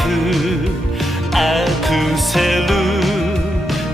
アクセル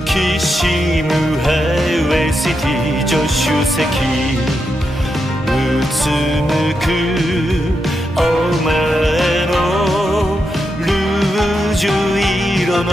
きしむハイウェイシティ助手席うつむくお前のルージュ色の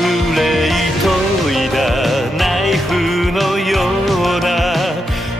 憂いといだナイフのような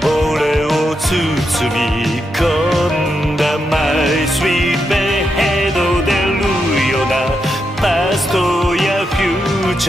俺を包み込む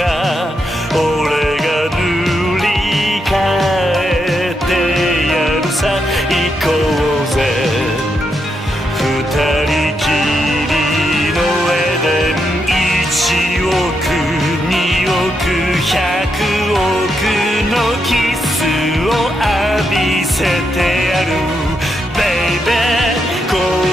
ュー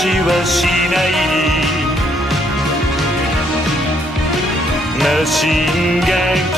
しはしない。マシンガン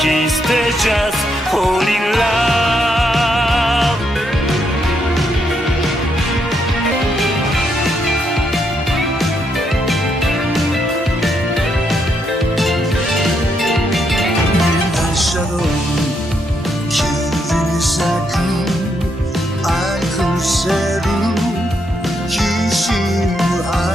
キステジャスホリラー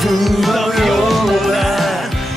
たナイフのような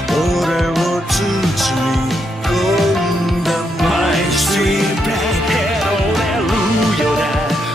俺を包み込んだマイストリートヘロ出るような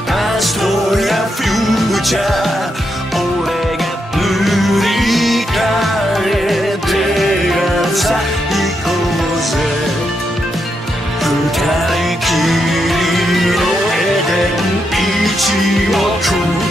パストやフューチャー俺が塗り替えてやるさ行こうぜ二人きりのエデン1億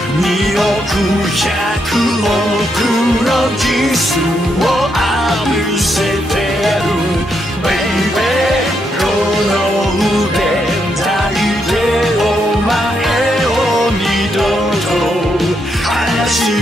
億のキスを浴びせてやるベイベーこの腕抱いてお前を二度と話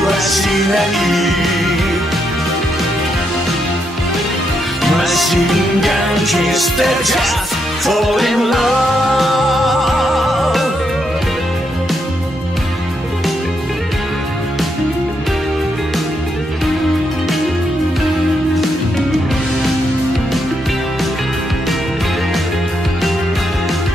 はしないマシンガンキスで just fall in love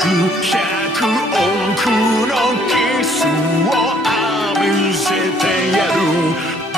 百億のキスを浴びせてやる。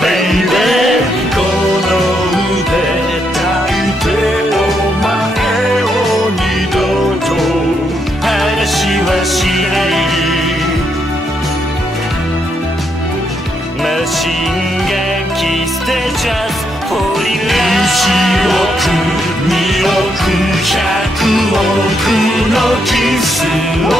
ベイベー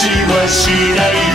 しはしない。